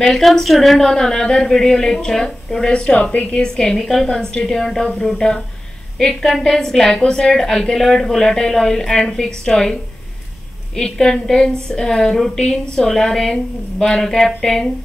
Welcome student on another video lecture. Today's topic is chemical constituent of ruta. It contains glycoside, alkaloid, volatile oil and fixed oil. It contains uh, rutin, psoralen, bergapten,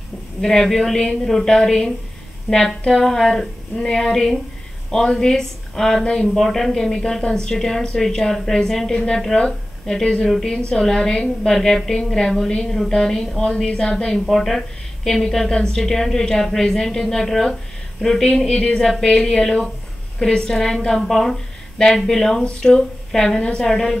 graveoline, rutarin, naphthalene. All these are the important chemical constituents which are present in the drug that is rutin, psoralen, bergapten, graveoline, rutarin. All these are the important chemical constituents which are present in the drug. Rutin it is a pale yellow crystalline compound that belongs to flavonoidal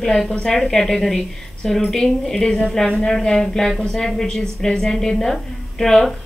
glycoside category. So rutin it is a flavonoid glycoside which is present in the drug.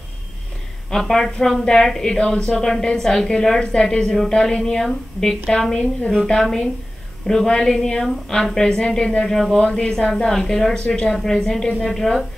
Apart from that it also contains alkaloids that is rutallinium, dictamine, rutamine, rubilinium are present in the drug. All these are the alkaloids which are present in the drug.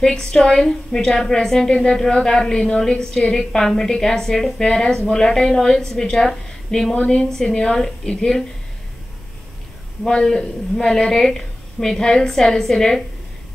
Fixed oil which are present in the drug are linoleic, stearic, palmitic acid whereas volatile oils which are limonene, cineol, ethyl valerate, methyl salicylate,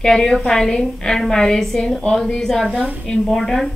caryophyllene and myrcene all these are the important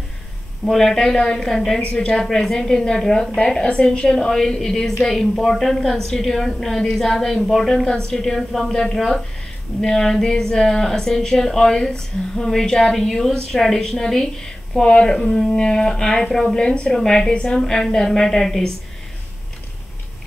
volatile oil contents which are present in the drug. That essential oil it is the important constituent uh, these are the important constituent from the drug uh, these uh, essential oils which are used traditionally for um, eye problems rheumatism and dermatitis.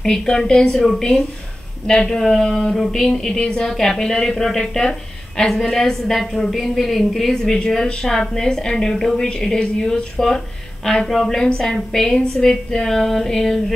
It contains rutin that uh, rutin it is a capillary protector as well as that rutin will increase visual sharpness and due to which it is used for eye problems and pains with uh,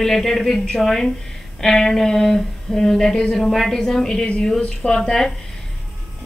related with joint and uh, that is rheumatism it is used for that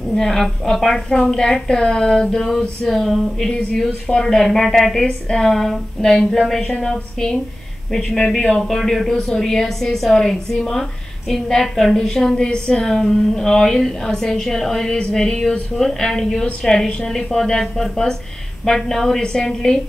uh, apart from that uh, those uh, it is used for dermatitis uh, the inflammation of skin which may be occurred due to psoriasis or eczema. In that condition this um, oil essential oil is very useful and used traditionally for that purpose. But now recently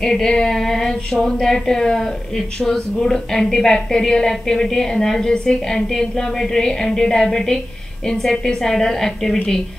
it uh, has shown that uh, it shows good antibacterial activity analgesic anti-inflammatory anti-diabetic insecticidal activity.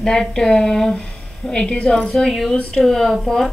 That uh, it is also used uh, for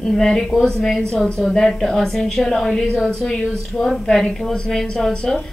varicose veins also. That essential oil is also used for varicose veins also.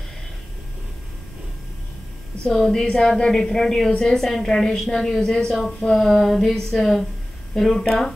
So these are the different uses and traditional uses of uh, this uh, ruta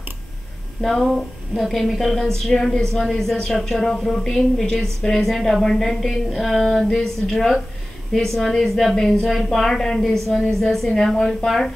now the chemical constituent this one is the structure of rutin which is present abundant in uh, this drug this one is the benzoyl part and this one is the cinnamol part.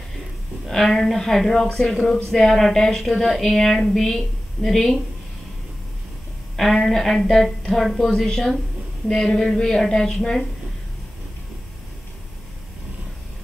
And hydroxyl groups they are attached to the A and B ring. And at that third position there will be attachment.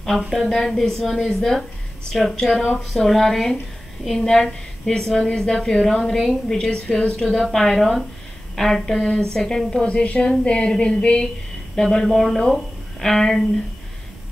After that this one is the structure of psoralen in that this one is the furan ring which is fused to the pyrone. At uh, second position there will be double bond O and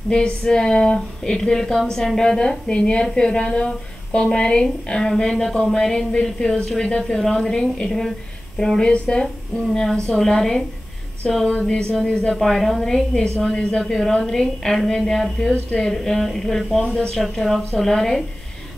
this uh, it will comes under the linear furano coumarin. Uh, when the coumarin will fused with the furan ring it will produce the um, uh, psoralen so this one is the pyrone ring this one is the furan ring and when they are fused uh, it will form the structure of psoralen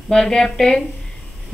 bergapten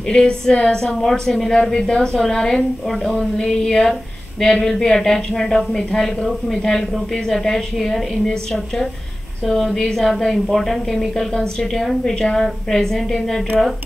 it is uh, somewhat similar with the psoralen but only here there will be attachment of methyl group. Methyl group is attached here in this structure. So these are the important chemical constituent which are present in the drug.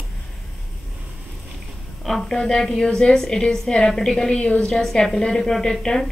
After that uses it is therapeutically used as capillary protectant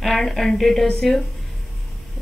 and antitussive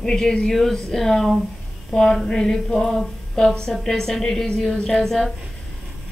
which is used uh, for relief of cough suppressant. It is used as a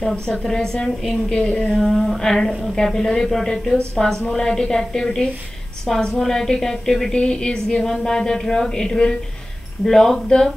cough suppressant in uh, and capillary protective spasmolytic activity. Spasmolytic activity is given by the drug. It will block the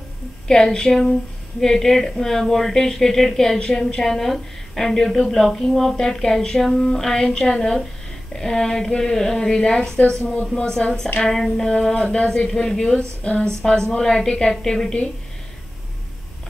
calcium gated uh, voltage gated calcium channel and due to blocking of that calcium ion channel uh, it will uh, relax the smooth muscles and uh, thus it will give uh, spasmolytic activity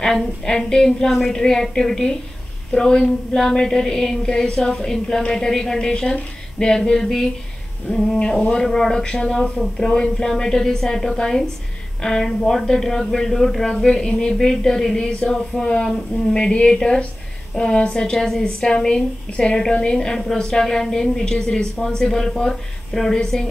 and anti-inflammatory activity pro-inflammatory in case of inflammatory condition there will be um, overproduction of pro-inflammatory cytokines. And what the drug will do drug will inhibit the release of um, mediators uh, such as histamine, serotonin and prostaglandin which is responsible for producing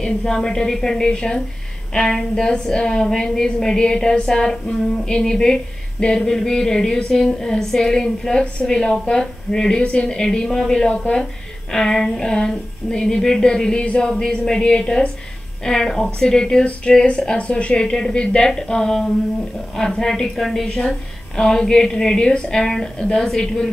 inflammatory condition. And thus uh, when these mediators are um, inhibit there will be reduce in uh, cell influx will occur reduce in edema will occur and uh, inhibit the release of these mediators and oxidative stress associated with that um, arthritic condition all get reduced and thus it will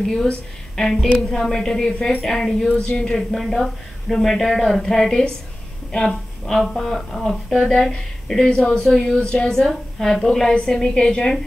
give anti-inflammatory effect and used in treatment of rheumatoid arthritis. Uh, after that it is also used as a hypoglycemic agent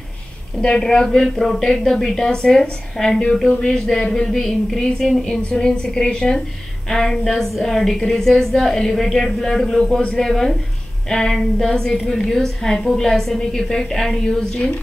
the drug will protect the beta cells and due to which there will be increase in insulin secretion and thus uh, decreases the elevated blood glucose level and thus it will use hypoglycemic effect and used in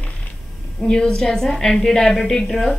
used as an anti-diabetic drug.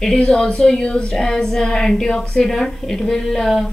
It is also used as an antioxidant. It will uh,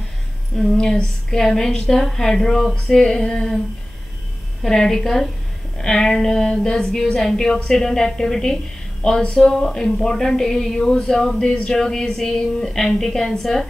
mm, scavenge the hydroxy uh, radical and uh, thus gives antioxidant activity. Also important use of this drug is in anti-cancer.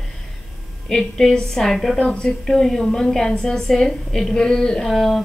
It is cytotoxic to human cancer cell. It will uh,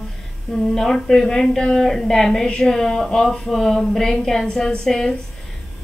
not prevent uh, damage uh, of uh, brain cancer cells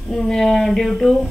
mm, uh, due to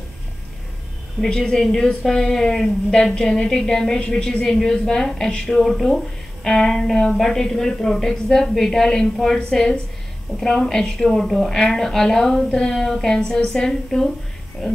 which is induced by that genetic damage which is induced by H2O2 and uh, but it will protect the beta lymphoid cells from H2O2 and allow the cancer cell to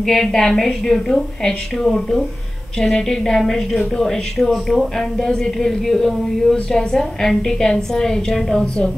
get damage due to H2O2 genetic damage due to H2O2 and thus it will be uh, used as an anti-cancer agent also.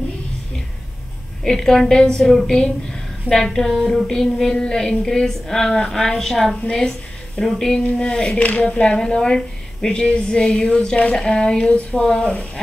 It contains rutin that uh, rutin will increase uh, eye sharpness. Rutin uh, it is a flavonoid which is uh, used as uh, used for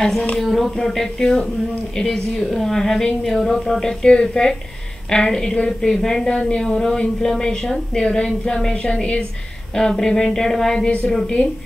as a neuroprotective um, it is uh, having neuroprotective effect and it will prevent the neuroinflammation. Neuroinflammation is uh, prevented by this rutin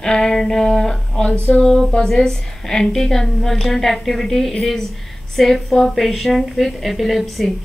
and uh, also possess anticonvulsant activity. It is safe for patient with epilepsy.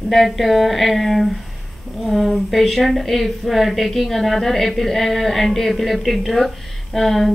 That uh, patient if uh, taking another uh, anti-epileptic drug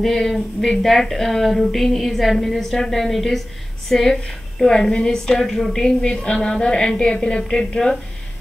they with that rutin is administered then it is safe to administer rutin with another anti-epileptic drug.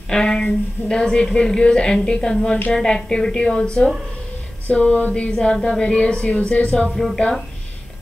And thus it will give anticonvulsant activity also. So these are the various uses of ruta.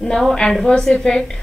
Now adverse effect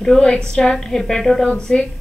rue extract hepatotoxic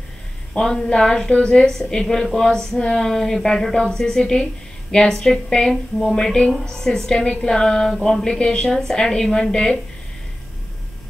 on large doses, it will cause uh, hepatotoxicity, gastric pain, vomiting, systemic uh, complications and even death.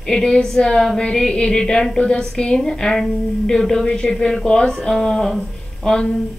It is uh, very irritant to the skin and due to which it will cause uh, on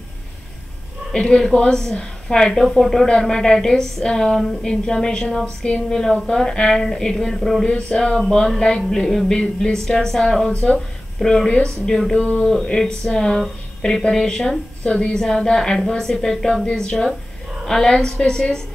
it will cause phytophotodermatitis um, inflammation of skin will occur and it will produce uh, burn like bl blisters are also produced due to its uh, preparation. So these are the adverse effect of this drug. Allied species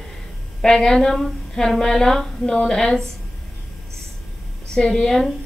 Peganum harmala known as Syrian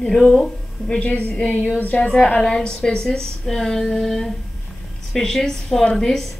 rue which is uh, used as a allied species uh, species for this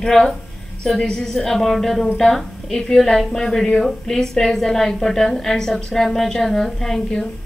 drug so this is about the ruta if you like my video please press the like button and subscribe my channel thank you